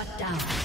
Shut down.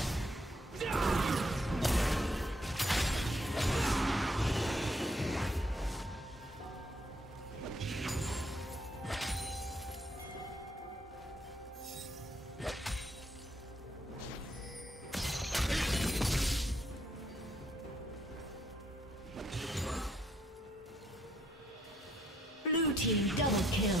Team double kill.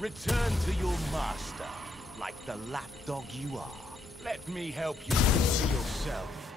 Return to your master, the lapdog you are. Let me help you see yourself.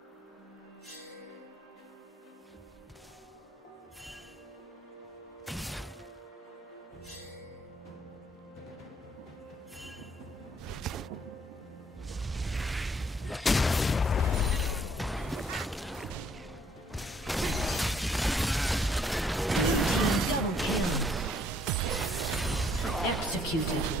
Executed.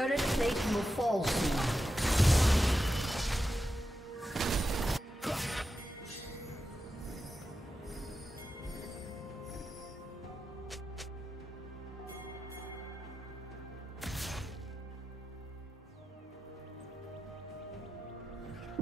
turret plate will fall soon.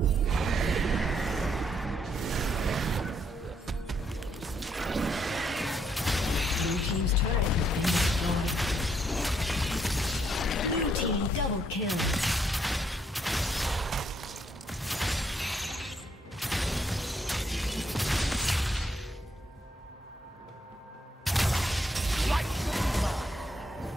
Yeah.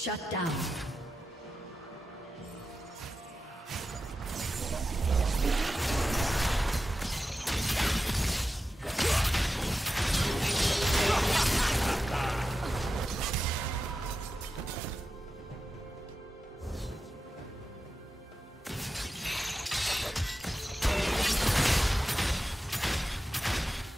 Shut down.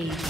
Rampage.